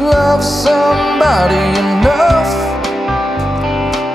love somebody enough,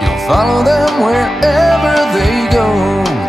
you'll follow them wherever they go.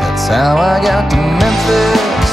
That's how I got to Memphis.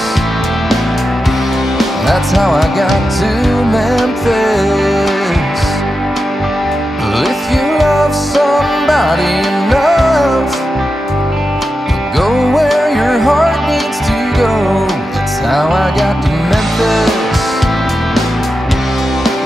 That's how I got to Memphis. If you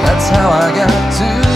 That's how I got to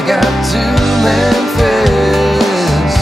I got to Memphis.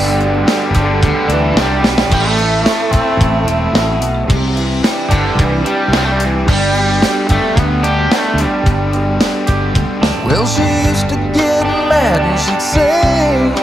Well, she used to get mad and she'd say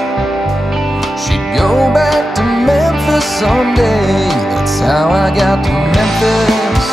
she'd go back to Memphis someday. That's how I got to Memphis.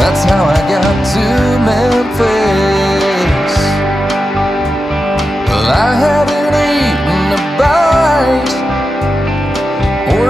That's how I got to Memphis.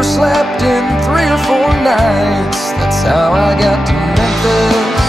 Slept in three or four nights. That's how I got to Memphis.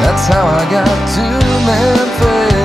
That's how I got to Memphis.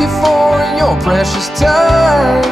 You for your precious time.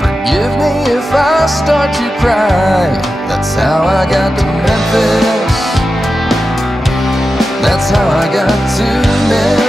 Forgive me if I start to cry. That's how I got to Memphis. That's how I got to Memphis.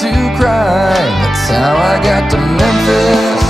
To cry. That's how I got to Memphis.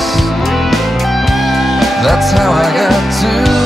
That's how I got to.